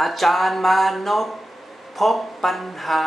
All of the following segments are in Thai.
อาจารย์มานพพบปัญหา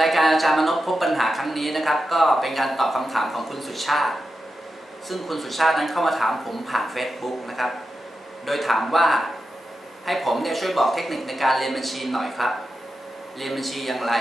รายการอาจารย์มานพพบปัญหาครั้งนี้นะครับ ก็เป็นการตอบคำถามของคุณสุชาติ ซึ่งคุณสุชาตินั้นเข้ามาถามผมผ่าน Facebook นะครับ โดยถามว่าให้ผมเนี่ยช่วยบอกเทคนิคในการเรียนบัญชีหน่อยครับ เรียนบัญชีอย่างไร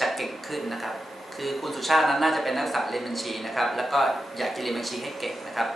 จะเก่งขึ้นนะครับ คือคุณสุชาตินั้นน่าจะเป็นนักศึกษาเรียนบัญชีนะครับ แล้วก็อยากจะเรียนบัญชีให้เก่งนะครับ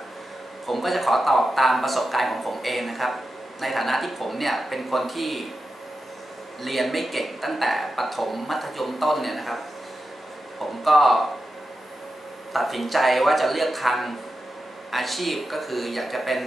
ผมก็จะขอตอบตามประสบการณ์ของผมเองนะครับ ในฐานะที่ผมเนี่ยเป็นคนที่เรียนไม่เก่งตั้งแต่ประถมมัธยมต้นเนี่ยนะครับ ผมก็ตัดสินใจว่าจะเลือกทางอาชีพก็คืออยากจะเป็น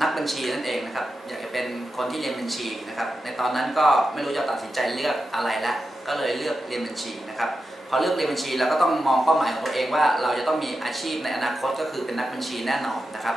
นักบัญชีนั่นเองนะครับ อยากจะเป็นคนที่เรียนบัญชีนะครับ ในตอนนั้นก็ไม่รู้จะตัดสินใจเลือกอะไรแล้วก็เลยเลือกเรียนบัญชีนะครับ อเลือกเรียนบัญชีเราก็ต้องมองเป้าหมายของตัวเองว่าเราจะต้องมีอาชีพในอนาคตก็คือเป็นนักบัญชีแน่นอนนะครับ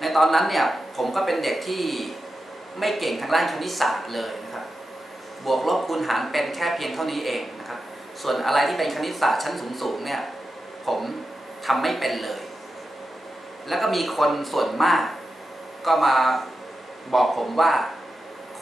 ในตอนนั้นเนี่ยผมก็เป็นเด็กที่ไม่เก่งทางด้านคณิตศาสตร์เลยนะครับ บวกลบคูณหารเป็นแค่เพียงเท่านี้เองนะครับ ส่วนอะไรที่เป็นคณิตศาสตร์ชั้นสูงๆเนี่ยผมทำไม่เป็นเลย แล้วก็มีคนส่วนมากก็มาบอกผมว่า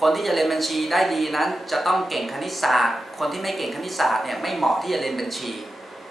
คนที่จะเรียนบัญชีได้ดีนั้น จะต้องเก่งคณิตศาสตร์ คนที่ไม่เก่งคณิตศาสตร์เนี่ยไม่เหมาะที่จะเรียนบัญชี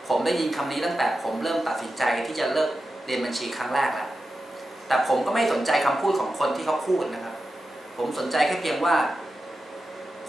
ผมได้ยินคำนี้ตั้งแต่ผมเริ่มตัดสินใจที่จะเลิกเรียนบัญชีครั้งแรกแล้วแต่ผมก็ไม่สนใจคำพูดของคนที่เขาพูดนะครับ ผมสนใจแค่เพียงว่า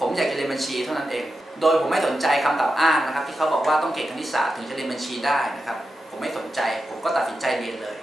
ผมอยากจะเรียนบัญชีเท่านั้นเอง โดยผมไม่สนใจคำกล่าวอ้างนะครับ ที่เขาบอกว่าต้องเก่งคณิตศาสตร์ถึงจะเรียนบัญชีได้นะครับ ผมไม่สนใจ ผมก็ตัดสินใจเรียนเลย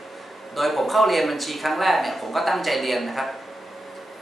โดยผมเข้าเรียนบัญชีครั้งแรกเนี่ย ผมก็ตั้งใจเรียนนะครับ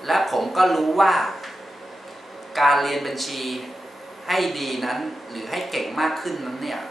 และผมก็รู้ว่าการเรียนบัญชีให้ดีนั้น หรือให้เก่งมากขึ้นนั้นเนี่ย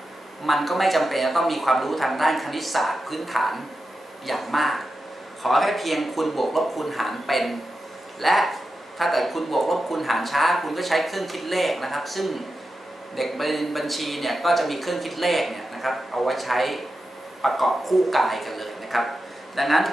มันก็ไม่จำเป็นจะต้องมีความรู้ทางด้านคณิตศาสตร์พื้นฐานอย่างมาก ขอแค่เพียงคุณบวกลบคูณหารเป็น และถ้าเกิดคุณบวกลบคูณหารช้า คุณก็ใช้เครื่องคิดเลขนะครับ ซึ่งเด็กบัญชีเนี่ยก็จะมีเครื่องคิดเลขเนี่ยนะครับเอาไว้ใช้ประกอบคู่กายกันเลยนะครับ ดังนั้น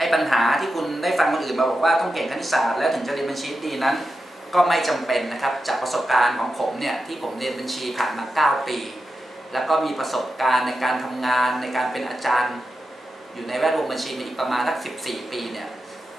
ไอ้ปัญหาที่คุณได้ฟังคนอื่นมาบอกว่าต้องเก่งคณิตศาสตร์แล้วถึงจะเรียนบัญชีดีนั้น ก็ไม่จำเป็นนะครับจากประสบการณ์ของผมเนี่ยที่ผมเรียนบัญชีผ่านมา 9 ปี แล้วก็มีประสบการณ์ในการทำงานในการเป็นอาจารย์ อยู่ในแวดวงบัญชีมาอีกประมาณสัก14 ปีเนี่ย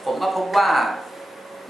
ผมก็พบว่า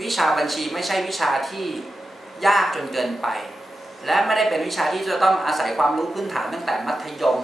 วิชาบัญชีไม่ใช่วิชาที่ยากจนเกินไป และไม่ได้เป็นวิชาที่จะต้องอาศัยความรู้พื้นฐานตั้งแต่มัธยม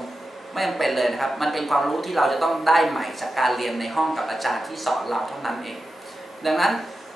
ไม่จำเป็นเลยนะครับ มันเป็นความรู้ที่เราจะต้องได้ใหม่จากการเรียนในห้องกับอาจารย์ที่สอนเราเท่านั้นเอง ดังนั้น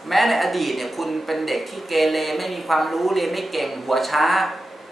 แม้ในอดีตเนี่ยคุณเป็นเด็กที่เกเรไม่มีความรู้เรียนไม่เก่งหัวช้า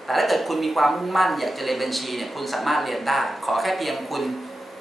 แต่ถ้าเกิดคุณมีความมุ่งมั่นอยากจะเรียนบัญชีเนี่ยคุณสามารถเรียนได้ ขอแค่เพียงคุณ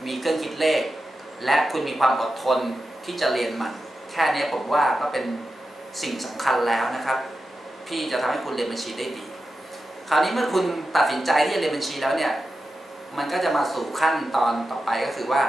มีเครื่องคิดเลข และคุณมีความอดทนที่จะเรียนมัน แค่นี้ผมว่าก็เป็นสิ่งสำคัญแล้วนะครับพี่จะทำให้คุณเรียนบัญชีได้ดี คราวนี้เมื่อคุณตัดสินใจที่จะเรียนบัญชีแล้วเนี่ย มันก็จะมาสู่ขั้นตอนต่อไปก็คือว่า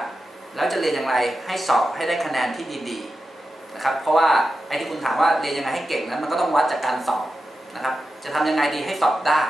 แล้วจะเรียนอย่างไรให้สอบให้ได้คะแนนที่ดีๆนะครับ เพราะว่าไอ้ที่คุณถามว่าเรียนยังไงให้เก่งนั้นมันก็ต้องวัดจากการสอบนะครับ จะทำยังไงดีให้สอบได้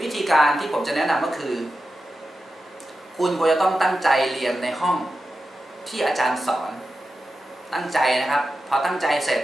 วิธีการที่ผมจะแนะนำก็คือ คุณควรจะต้องตั้งใจเรียนในห้องที่อาจารย์สอน ตั้งใจนะครับ พอตั้งใจเสร็จ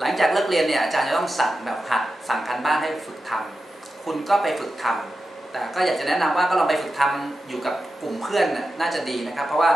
หลังจากเลิกเรียนเนี่ยอาจารย์จะต้องสั่งแบบหัดสั่งการบ้านให้ฝึกทำคุณก็ไปฝึกทำ แต่ก็อยากจะแนะนำว่าก็ลองไปฝึกทำอยู่กับกลุ่มเพื่อนน่าจะดีนะครับ เพราะว่า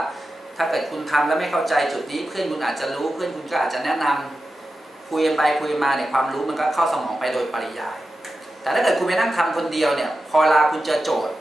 ถ้าเกิดคุณทำแล้วไม่เข้าใจจุดนี้เพื่อนคุณอาจจะรู้เพื่อนคุณก็อาจจะแนะนำคุยไปคุยมาเนี่ยความรู้มันก็เข้าสมองไปโดยปริยาย แต่ถ้าเกิดคุณไปนั่งทำคนเดียวเนี่ย พอเวลาคุณเจอโจทย์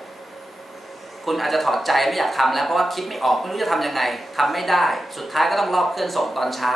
คุณอาจจะถอดใจไม่อยากทำแล้วเพราะว่าคิดไม่ออกไม่รู้จะทํำยังไงทำไม่ได้ สุดท้ายก็ต้องรอบเพื่อนส่งตอนเช้า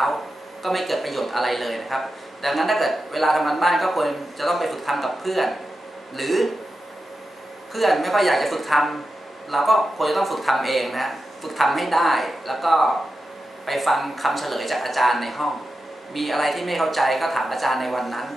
ก็ไม่เกิดประโยชน์อะไรเลยนะครับ ดังนั้นถ้าเกิดเวลาทำงานบ้านก็ควรจะต้องไปฝึกทำกับเพื่อน หรือ เพื่อนไม่ค่อยอยากจะฝึกทำเราก็ควรจะต้องฝึกทำเองนะฝึกทำให้ได้ แล้วก็ไปฟังคำเฉลยจากอาจารย์ในห้อง มีอะไรที่ไม่เข้าใจก็ถามอาจารย์ในวันนั้น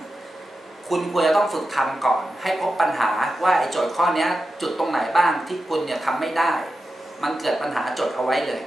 คุณควรจะต้องฝึกทำก่อน ให้พบปัญหาว่าไอ้โจทย์ข้อนี้จุดตรงไหนบ้างที่คุณเนี่ยทำไม่ได้ มันเกิดปัญหาจดเอาไว้เลย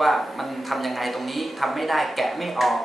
ว่ามันทำยังไงตรงนี้ทำไม่ได้แกะไม่ออก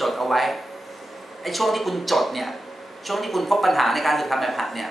จดเอาไว้ไอ้ช่วงที่คุณจดเนี่ยช่วงที่คุณพบปัญหาในการฝึกทำแบบหัดเนี่ย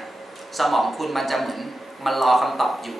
สมองคุณมันจะเหมือนมันรอคำตอบอยู่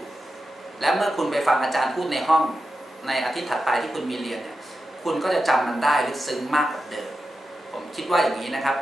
และเมื่อคุณไปฟังอาจารย์พูดในห้องในอาทิตย์ถัดไปที่คุณมีเรียนเนี่ยคุณก็จะจำมันได้ลึกซึ้งมากกว่าเดิม ผมคิดว่าอย่างนี้นะครับ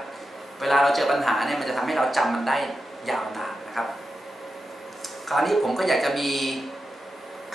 เวลาเราเจอปัญหาเนี่ยมันจะทำให้เราจำมันได้ยาวนานนะครับ คราวนี้ผมก็อยากจะมี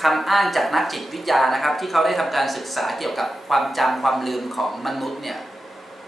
คำอ้างจากนักจิตวิทยานะครับ ที่เขาได้ทำการศึกษาเกี่ยวกับความจำความลืมของมนุษย์เนี่ย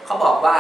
เขาบอกว่า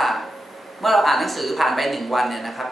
เมื่อเราอ่านหนังสือผ่านไปหนึ่งวันเนี่ยนะครับ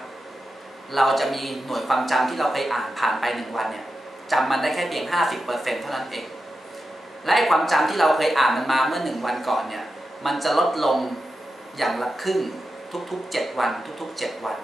เราจะมีหน่วยความจำที่เราเคยอ่านผ่านไปหนึ่งวันเนี่ยจำมันได้แค่เพียง 50%เท่านั้นเอง และความจำที่เราเคยอ่านมันมาเมื่อหนึ่งวันก่อนเนี่ยมันจะลดลงอย่างละครึ่งทุกๆ 7 วัน ทุกๆ 7 วัน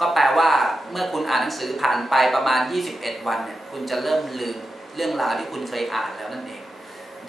ก็แปลว่าเมื่อคุณอ่านหนังสือผ่านไปประมาณ 21 วันเนี่ยคุณจะเริ่มลืมเรื่องราวที่คุณเคยอ่านแล้วนั่นเอง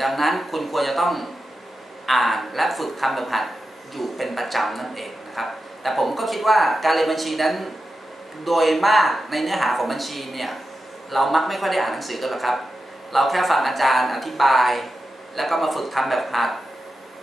ดังนั้นคุณควรจะต้องอ่านและฝึกทำแบบหัดอยู่เป็นประจำนั่นเองนะครับ แต่ผมก็คิดว่าการเรียนบัญชีนั้น โดยมากในเนื้อหาของบัญชีเนี่ยเรามักไม่ค่อยได้อ่านหนังสือกันหรอกครับ เราแค่ฟังอาจารย์อธิบาย แล้วก็มาฝึกทำแบบหัด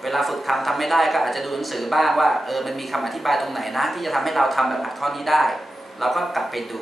เวลาฝึกทำทำไม่ได้ก็อาจจะดูหนังสือบ้างว่าเออมันมีคำอธิบายตรงไหนนะ ที่จะทำให้เราทำแบบหัดข้อนี้ได้ เราก็กลับไปดู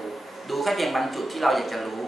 ดูแค่เพียงบางจุดที่เราอยากจะรู้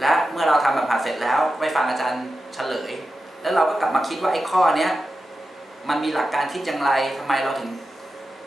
และเมื่อเราทำแบบหัดเสร็จแล้วไปฟังอาจารย์เฉลย แล้วเราก็กลับมาคิดว่าไอ้ข้อเนี้ยมันมีหลักการคิดอย่างไรทำไมเราถึง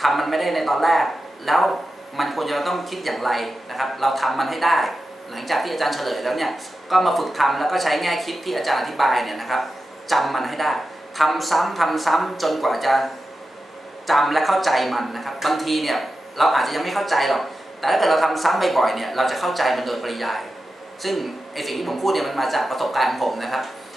ทำมันไม่ได้ในตอนแรก แล้ว มันควรจะต้องคิดอย่างไรนะครับ เราทำมันให้ได้ หลังจากที่อาจารย์เฉลยแล้วเนี่ยก็มาฝึกทำแล้วก็ใช้แง่คิดที่อาจารย์อธิบายเนี่ยนะครับจำมันให้ได้ทำซ้ำทำซ้ำจนกว่าจะจำและเข้าใจมันนะครับ บางทีเนี่ยเราอาจจะยังไม่เข้าใจหรอกแต่ถ้าเกิดเราทำซ้ำบ่อยๆเนี่ยเราจะเข้าใจมันโดยปริยาย ซึ่งไอสิ่งที่ผมพูดเนี่ยมันมาจากประสบการณ์ผมนะครับ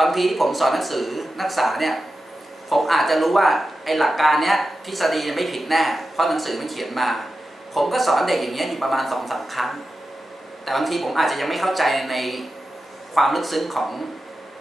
บางทีที่ผมสอนหนังสือนักศึกษาเนี่ยผมอาจจะรู้ว่าไอหลักการเนี้ยทฤษฎีไม่ผิดแน่เพราะหนังสือมันเขียนมา ผมก็สอนเด็กอย่างเงี้ยอยู่ประมาณสองสามครั้ง แต่บางทีผมอาจจะยังไม่เข้าใจในความลึกซึ้งของ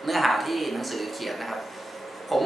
เนื้อหาที่หนังสือเขียนนะครับ ผม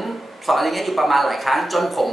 สอนอย่างเงี้ยอยู่ประมาณหลายครั้ง จนผม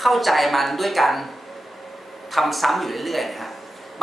เข้าใจมันด้วยการทำซ้ำอยู่เรื่อยๆนะฮะ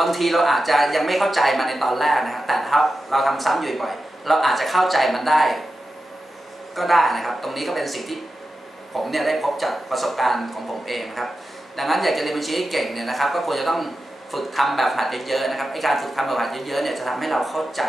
บบางทีเราอาจจะยังไม่เข้าใจมันในตอนแรกนะฮะแต่ถ้าเราทำซ้ำอยู่บ่อย เราอาจจะเข้าใจมันได้ ก็ได้นะครับ ตรงนี้ก็เป็นสิ่งที่ผมเนี่ยได้พบจากประสบการณ์ของผมเองนะครับ ดังนั้นอยากจะเรียนบัญชีให้เก่งเนี่ยนะครับ ก็ควรจะต้องฝึกทำแบบหัดเยอะๆนะครับไอการฝึกทำแบบหัดเยอะๆเนี่ยจะทำให้เราเข้าใจ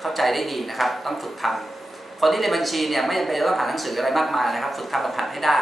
เข้าใจได้ดีนะครับ ต้องฝึกทำคนที่เรียนบัญชีเนี่ยไม่จำเป็นต้องอ่านหนังสืออะไรมากมายนะครับ ฝึกทำแบบหัดให้ได้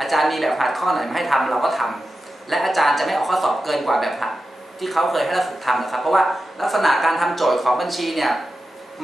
อาจารย์มีแบบหัดข้อไหนมาให้ทำเราก็ทำและอาจารย์จะไม่ออกข้อสอบเกินกว่าแบบหัดที่เขาเคยให้เราฝึกทำนะครับ เพราะว่าลักษณะการทำโจทย์ของบัญชีเนี่ย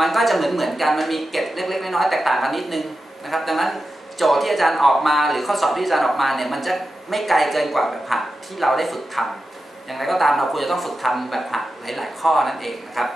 มันก็จะเหมือนเหมือนกันมันมีเกร็ดเล็ก ๆ น้อยๆแตกต่างกันนิดนึงนะครับ ดังนั้นโจทย์ที่อาจารย์ออกมาหรือข้อสอบที่อาจารย์ออกมาเนี่ยมันจะ ไม่ไกลเกินกว่าแบบหัดที่เราได้ฝึกทำอย่างไรก็ตามเราควรจะต้องฝึกทำแบบหัดหลาย ๆ ข้อนั่นเองนะครับ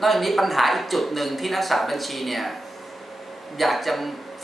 นอกจากนี้ปัญหาอีกจุดหนึ่งที่นักศึกษาบัญชีเนี่ยอยากจะ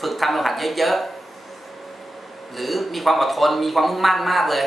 ฝึกทำแบบหัดเยอะๆ หรือมีความอดทนมีความมุ่งมั่นมากเลย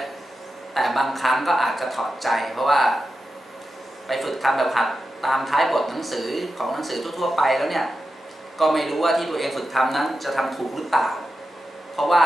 แต่บางครั้งก็อาจจะถอดใจ เพราะว่า ไปฝึกทำแบบหัดตามท้ายบทหนังสือของหนังสือทั่วๆไปแล้วเนี่ย ก็ไม่รู้ว่าที่ตัวเองฝึกทำนั้นจะทำถูกหรือเปล่า เพราะว่า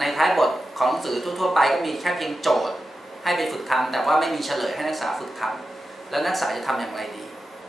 ในท้ายบทของหนังสือทั่วๆไปก็มีแค่เพียงโจทย์ ให้ไปฝึกทำแต่ว่าไม่มีเฉลยให้นักศึกษาฝึกทำแล้วนักศึกษาจะทำอย่างไรดี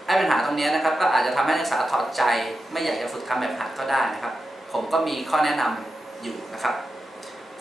ไอ้ปัญหาตรงนี้นะครับก็อาจจะทำให้นักศึกษาถอดใจ ไม่อยากจะฝึกทำแบบหัดก็ได้นะครับ ผมก็มีข้อแนะนำอยู่นะครับ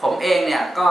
ผมเองเนี่ยก็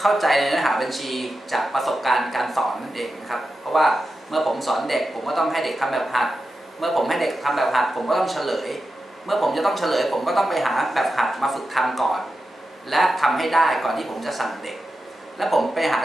เข้าใจในเนื้อหาบัญชีจากประสบการณ์การสอนนั่นเองนะครับ เพราะว่าเมื่อผมสอนเด็ก ผมก็ต้องให้เด็กทำแบบหัด เมื่อผมให้เด็กทำแบบหัด ผมก็ต้องเฉลย เมื่อผมจะต้องเฉลย ผมก็ต้องไปหาแบบหัดมาฝึกทำก่อน และทำให้ได้ก่อนที่ผมจะสั่งเด็ก และผมไปหา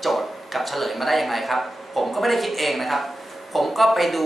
โจทย์กับเฉลยมาได้ยังไงครับ ผมก็ไม่ได้คิดเองนะครับ ผมก็ไปดู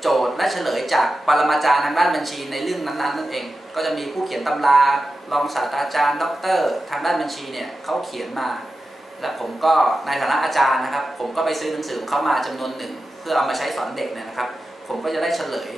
โจทย์และเฉลยจากปรมาจารย์ทางด้านบัญชีในเรื่องนั้นๆนั่นเอง ก็จะมีผู้เขียนตำรารองศาสตราจารย์ด็อกเตอร์ทางด้านบัญชีเนี่ยเขาเขียนมา และผมก็ในฐานะอาจารย์นะครับ ผมก็ไปซื้อหนังสือของเขามาจำนวนหนึ่ง เพื่อเอามาใช้สอนเด็กเนี่ยนะครับ ผมก็จะได้เฉลย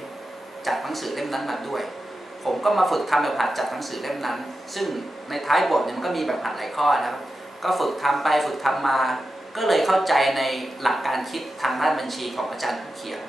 จากหนังสือเล่มนั้นมาด้วย ผมก็มาฝึกทำแบบหัดจากหนังสือเล่มนั้น ซึ่งในท้ายบทเนี่ยมันก็มีแบบหัดหลายข้อนะครับ ก็ฝึกทำไปฝึกทำมา ก็เลยเข้าใจในหลักการคิดทางด้านบัญชีของอาจารย์ผู้เขียน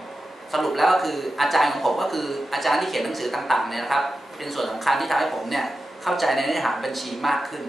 สรุปแล้วก็คืออาจารย์ของผมก็คืออาจารย์ที่เขียนหนังสือต่างๆเนี่ยนะครับ เป็นส่วนสำคัญที่ทำให้ผมเนี่ยเข้าใจในเนื้อหาบัญชีมากขึ้น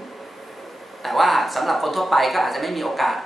แต่ว่าสำหรับคนทั่วไปก็อาจจะไม่มีโอกาส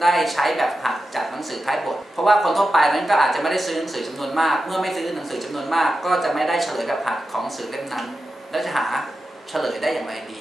ได้ใช้แบบหัดจากหนังสือท้ายบท เพราะว่าคนทั่วไปนั้นก็อาจจะไม่ได้ซื้อหนังสือจำนวนมาก เมื่อไม่ซื้อหนังสือจำนวนมาก ก็จะไม่ได้เฉลยแบบหัดของหนังสือเล่มนั้น แล้วจะหาเฉลยได้อย่างไรดี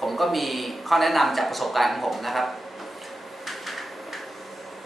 ผมก็มีข้อแนะนำจากประสบการณ์ของผมนะครับ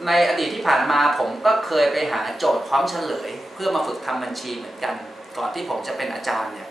ในอดีตที่ผ่านมาผมก็เคยไปหาโจทย์พร้อมเฉลย เพื่อมาฝึกทำบัญชีเหมือนกัน ก่อนที่ผมจะเป็นอาจารย์เนี่ย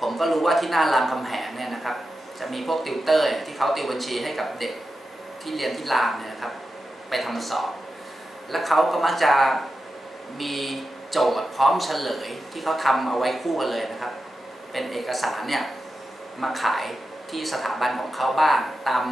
ผมก็รู้ว่าที่หน้ารามคำแหงเนี่ยนะครับ จะมีพวกติวเตอร์ที่เขาติวบัญชีให้กับเด็ก ที่เรียนที่รามเนี่ยครับ ไปทำสอบ แล้วเขาก็มักจะมีโจทย์พร้อมเฉลยที่เขาทำเอาไว้คู่กันเลยนะครับ เป็นเอกสารเนี่ยมาขายที่สถาบันของเขาบ้าง ตาม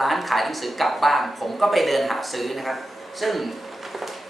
ร้านขายหนังสือเก่าบ้าง ผมก็ไปเดินหาซื้อนะครับ ซึ่ง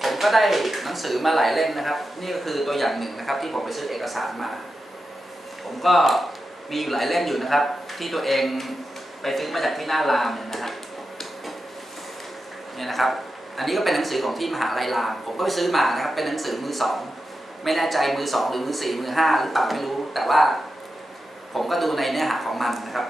ผมก็ได้หนังสือมาหลายเล่มนะครับ นี่ก็คือตัวอย่างหนึ่งนะครับ ที่ผมไปซื้อเอกสารมา ผมก็มีอยู่หลายเล่มอยู่นะครับ ที่ตัวเอง ไปซื้อมาจากที่หน้ารามเนี่ยนะฮะเนี่ยนะครับ อันนี้ก็เป็นหนังสือของที่มหาลัยราม ผมก็ไปซื้อมานะครับ เป็นหนังสือมือสองไม่แน่ใจมือสองหรือมือสี่มือห้าหรือเปล่าไม่รู้ แต่ว่า ผมก็ดูในเนื้อหาของมันนะครับ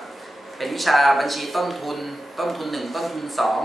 เป็นวิชาบัญชีต้นทุน ต้นทุนหนึ่งต้นทุนสอง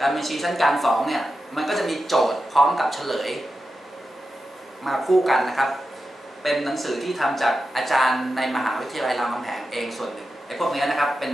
การบัญชีชั้นกลางสองเนี่ย มันก็จะมีโจทย์พร้อมกับเฉลย มาคู่กันนะครับ เป็นหนังสือที่ทำจากอาจารย์ในมหาวิทยาลัยรามคำแหงเองส่วนหนึ่ง ไอ้พวกนี้นะครับเป็น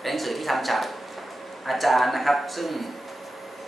เป็นหนังสือที่ทำจากอาจารย์นะครับ ซึ่ง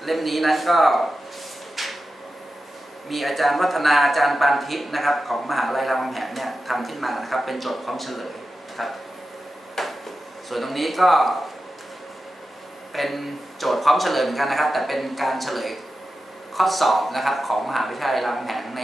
เล่มนี้นั้นก็ มีอาจารย์วัฒนาอาจารย์ปานทิพย์นะครับ ของมหาลัยรามคำแหงเนี่ยทำขึ้นมานะครับ เป็นโจทย์พร้อมเฉลยนะครับ ส่วนตรงนี้ก็ เป็นโจทย์พร้อมเฉลยเหมือนกันนะครับ แต่เป็นการเฉลยข้อสอบนะครับของมหาวิทยาลัยรามคำแหงใน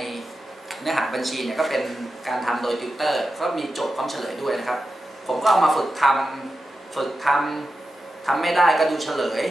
เนื้อหาบัญชีเนี่ยก็เป็นการทำโดยติวเตอร์ก็มีโจทย์พร้อมเฉลยด้วยนะครับ ผมก็เอามาฝึกทำฝึกทำทำไม่ได้ก็ดูเฉลย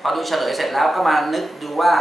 พอดูเฉลยเสร็จแล้วก็มานึกดูว่า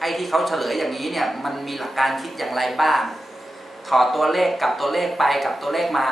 ไอ้ที่เขาเฉลยอย่างนี้เนี่ยมันมีหลักการคิดอย่างไรบ้าง ถอดตัวเลขกับตัวเลขไปกับตัวเลขมา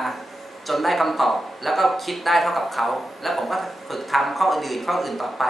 จนได้คำตอบ แล้วก็คิดได้เท่ากับเขา แล้วผมก็ฝึกทำข้ออื่นข้ออื่นต่อไป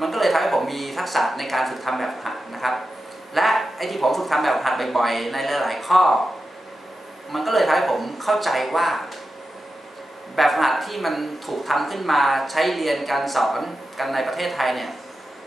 มันก็เลยทำให้ผมมีทักษะในการฝึกทำแบบหัดนะครับ และไอ้ที่ผมฝึกทำแบบหัดบ่อยๆในหลาย ๆ ข้อ มันก็เลยทำให้ผมเข้าใจว่า แบบฝึกหัดที่มันถูกทำขึ้นมาใช้เรียนการสอนกันในประเทศไทยเนี่ย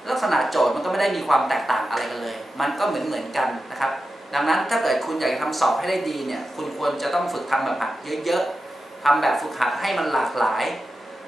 ลักษณะโจทย์มันก็ไม่ได้มีความแตกต่างอะไรกันเลย มันก็เหมือนเหมือนกันนะครับ ดังนั้นถ้าเกิดคุณอยากจะทำสอบให้ได้ดีเนี่ยคุณควรจะต้องฝึกทำแบบหัดเยอะๆทำแบบฝึกหัดให้มันหลากหลาย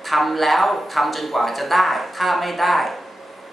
ทำแล้วทำจนกว่าจะได้ ถ้าไม่ได้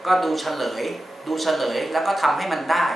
ก็ดูเฉลย ดูเฉลยแล้วก็ทำให้มันได้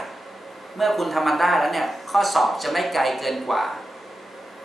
เมื่อคุณทำมันได้แล้วเนี่ยข้อสอบจะไม่ไกลเกินกว่า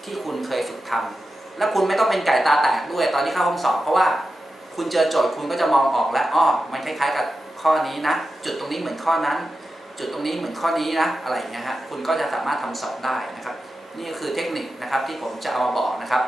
ที่คุณเคยฝึกทำ และคุณไม่ต้องเป็นไก่ตาแตกด้วยตอนที่เข้าห้องสอบเพราะว่าคุณเจอโจทย์คุณก็จะมองออกแล้วอ้อมันคล้าย ๆ กับข้อนี้นะ จุดตรงนี้เหมือนข้อนั้น จุดตรงนี้เหมือนข้อนี้นะอะไรอย่างเงี้ยฮะคุณก็จะสามารถทำสอบได้นะครับ นี่ก็คือเทคนิคนะครับที่ผมจะเอามาบอกนะครับ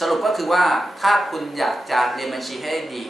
สรุปก็คือว่าถ้าคุณอยากจะเรียนบัญชีให้ดี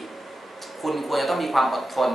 คุณควรจะต้องมีความอดทน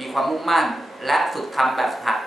มีความมุ่งมั่น และฝึกทำแบบฝึกหัด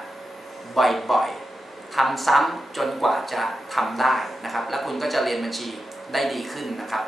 บ่อยๆทำซ้ำจนกว่าจะทำได้นะครับ แล้วคุณก็จะเรียนบัญชี ได้ดีขึ้นนะครับ